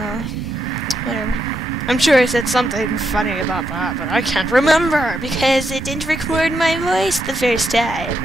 Uh, whatever. I'm sure I said something funny about that, but I can't remember because it didn't record my voice the first time.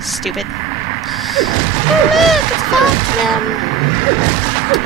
Stupid. Oh look, it's!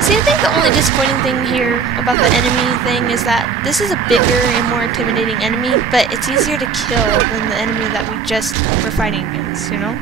See, I think the only disappointing thing here about the enemy thing is that this is a bigger and more intimidating enemy, but it's easier to kill than the enemy that we just were fighting against, you know?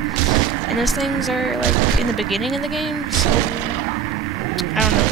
And those things are, like, in the beginning of the game, so... I don't know.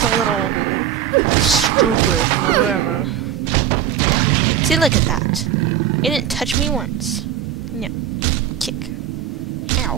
Seems a little stupid, whatever. See, look at that. It didn't touch me once. No. Kick. Ow.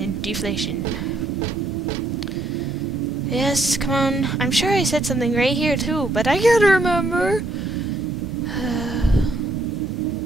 And deflation. Yes, come on. I'm sure I said something right here too, but I can't remember.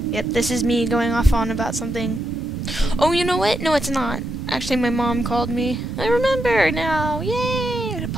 yep, this is me going off on about something. Oh, you know what? No, it's not. Actually, my mom called me. I remember now. Yay!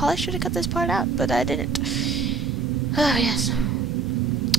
I probably should have cut this part out, but I didn't. Oh, yes.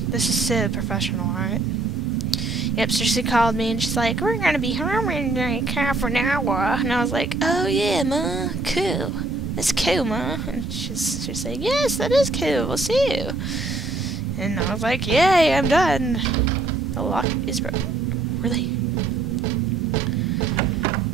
This is so professional, alright? Yep, so she called me and she's like, we're gonna be home in like half an hour. And I was like, oh yeah, ma, cool. That's cool, ma. And she's, she's like, yes, that is cool. We'll see you. And I was like, yay, I'm done. The lock is broken. Really?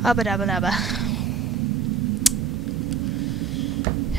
Abba dabba dabba.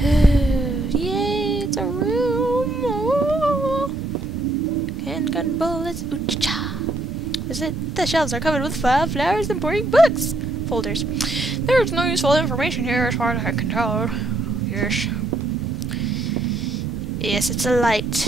Yay, it's a room. Oh. Handgun bullets. Ooh cha. Is it? The shelves are covered with flowers and boring books. Folders. There's no useful information here as far as I can tell. Yes. Yes, it's a light.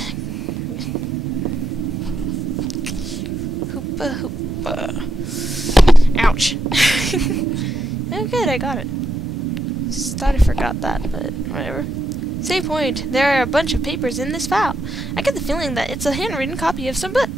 Hoopa hoopa. Ouch. oh good, I got it. Just thought I forgot that, but whatever. Same point, there are a bunch of papers in this file. I get the feeling that it's a handwritten copy of some book.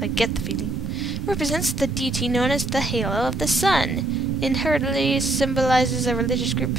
I get the feeling. It represents the deity known as the Halo of the Sun. Inherently symbolizes a religious group.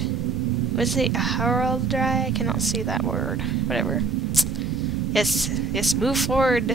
Was it a heraldry? I cannot see that word. Whatever. Yes, yes, move forward.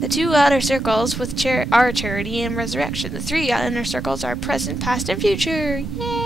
The two outer circles with char are charity and resurrection. The three inner circles are present, past, and future. Yay!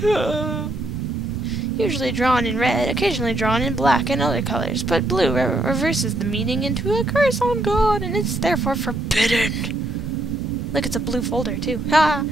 Usually drawn in red, occasionally drawn in black and other colors, but blue re reverses the meaning into a curse on God, and it's therefore forbidden. Look, it's a blue folder too. Ha!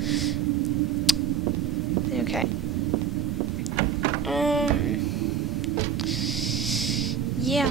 Okay. Um. Yeah.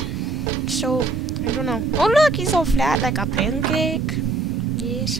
So. I don't know. Oh look, he's all flat like a pancake. Yes,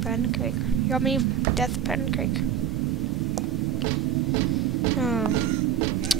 pancake. Yummy death pancake. Hmm.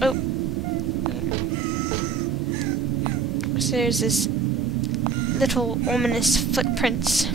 Oh. There's this little ominous footprints.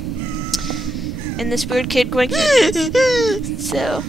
And this weird kid going so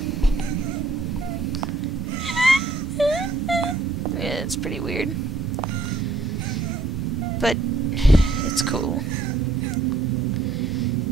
Yeah, it's pretty weird. But it's cool.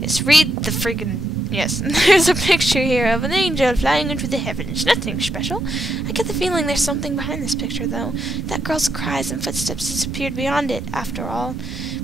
Yes, read the friggin' Yes, there's a picture here of an angel flying into the heavens. Nothing special. I get the feeling there's something behind this picture, though. That girl's cries and footsteps disappeared beyond it, after all.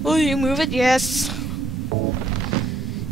Will you move it? Yes.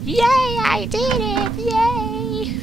Yay, I did it! Yay!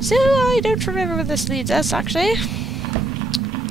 So, I don't remember where this leads us, actually.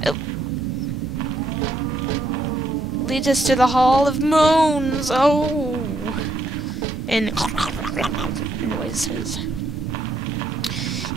Oh. Leads us to the Hall of Moans. Oh. And noises.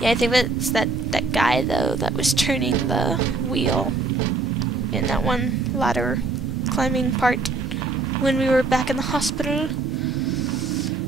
Yeah, I think that's that, that guy, though, that was turning the wheel in that one ladder climbing part when we were back in the hospital.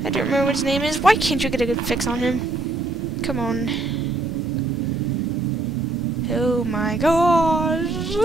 I don't remember what his name is. Why can't you get a good fix on him? Come on. Oh my gosh.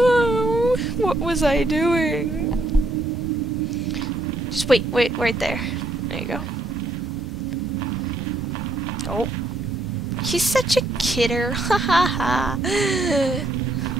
What was I doing? Just wait, wait, right there. There you go. Oh. He's such a kidder. Ha ha ha.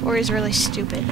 Or he's really stupid.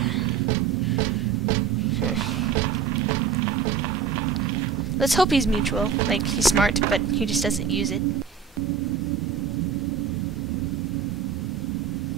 Let's hope he's mutual. Like, he's smart, but he just doesn't use it.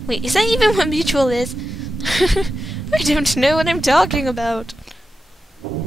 Wait, is that even what mutual is? I don't know what I'm talking about.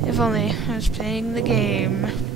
If only I was playing the game.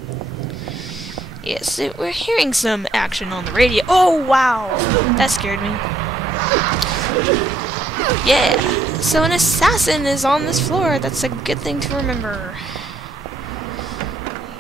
Yes, it, we're hearing some action on the radio. Oh, wow! That scared me. Yeah. So an assassin is on this floor. That's a good thing to remember.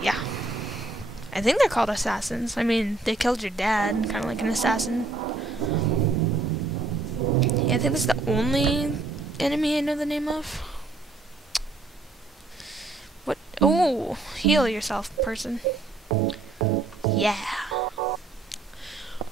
Yeah. I think they're called assassins. I mean, they killed your dad, kind of like an assassin. Yeah, I think that's the only enemy I know the name of. What? Oh, heal yourself, person. Yeah.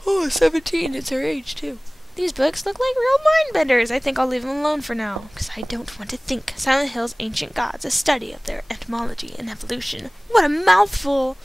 Oh, 17. It's her age, too. These books look like real mind benders. I think I'll leave them alone for now, because I don't want to think. Silent Hill's ancient gods, a study of their etymology and evolution. What a mouthful!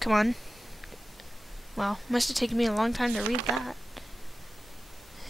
Come on. Well, must have taken me a long time to read that.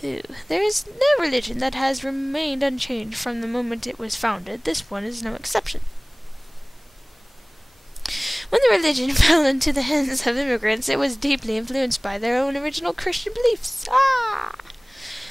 Who? There is no religion that has remained unchanged from the moment it was founded. This one is no exception. When the religion fell into the hands of immigrants, it was deeply influenced by their own original Christian beliefs. Ah!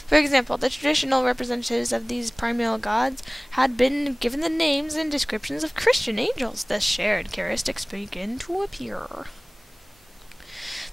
For example, the traditional representatives of these primeval gods had been given the names and descriptions of Christian angels. Thus shared characteristics begin to appear.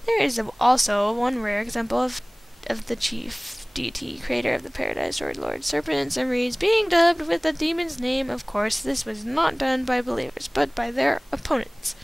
There is also one rare example of, of the chief deity, creator of the paradise, or lord serpents and reeds, being dubbed with the demon's name. Of course, this was not done by believers, but by their opponents.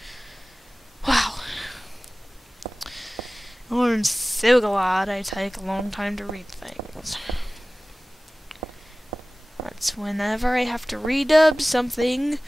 Wow. I'm so glad I take a long time to read things. That's whenever I have to redub something,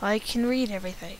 I can read everything.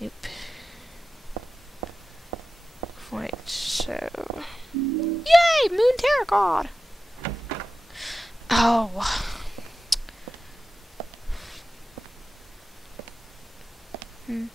Yep. Right, so... Yay! Moon Terror God! Oh. Hmm.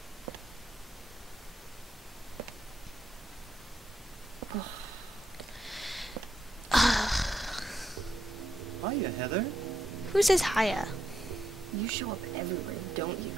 Hiya, Heather. Who says hiya? You show up everywhere, don't you?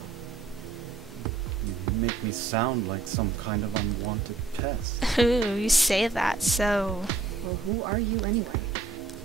You make me sound like some kind of unwanted pest. Ooh, you say that, so... Well, who are you anyway?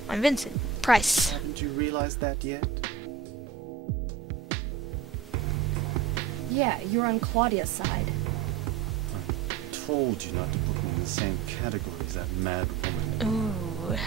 I'm Vincent. Price. Haven't you realized that yet? Yeah, you're on Claudia's side. I told you not to put me in the same category as that mad woman. Ooh.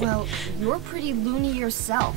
Well, you're pretty loony yourself.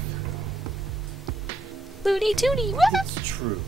Loony toony, what? It's true.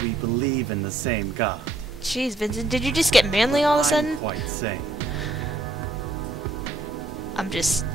We believe in the same God. Jeez, Vincent, did you just get manly all of a I'm sudden? quite sane. I'm just...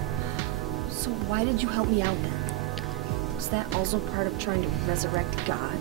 So why did you help me out then? Was that also part of trying to resurrect God?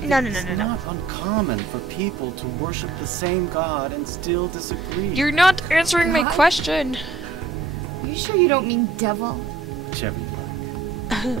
No, no, no, It's no, no. not uncommon for people to worship the same God and still disagree. You're not answering my God? question. You sure you don't mean devil? Whichever you like.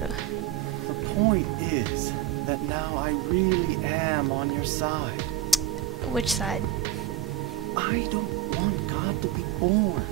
The point is that now I really am on your side. Which side? I don't want God to be born.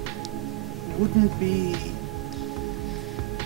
Wouldn't be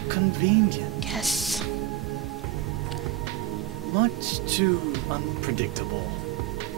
convenient. Yes. Much too unpredictable.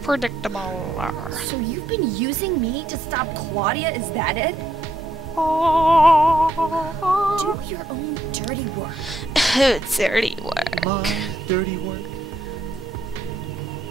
Predictable. So you've been using me to stop Claudia, is that it? Do your own dirty work. Dirty work. My dirty work.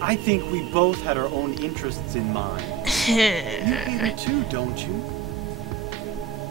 I think we both had our own interests in mind. You do too, don't you?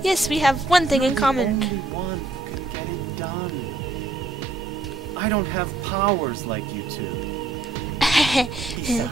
Yes, we have one thing You're in the common. only one who can get it done. I don't have powers like you two. Besides,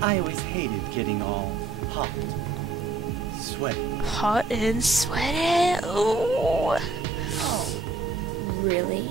I always hated getting all hot, sweaty. Hot and sweaty. Ooh. Oh, really?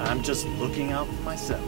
I'm just looking out for myself.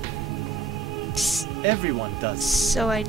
Everyone does. So I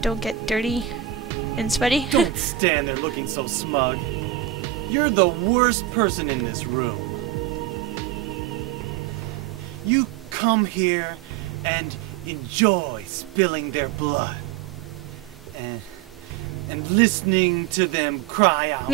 don't get dirty and sweaty. Don't stand there looking so smug. You're the worst person in this room. You come here and enjoy spilling their blood. And and listening to them cry out.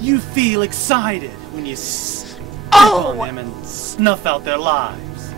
You feel excited when you step Oh! on them and snuff out their lives.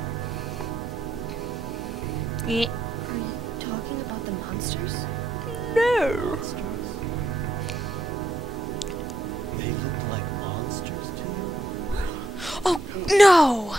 Yeah. Are you talking about the monsters? No. They look like monsters to you. Oh, no.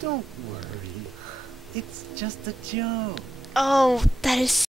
Don't worry. It's just a joke. Oh, that is